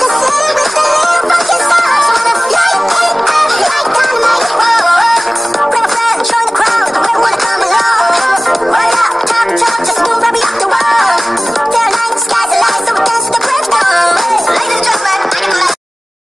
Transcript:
like a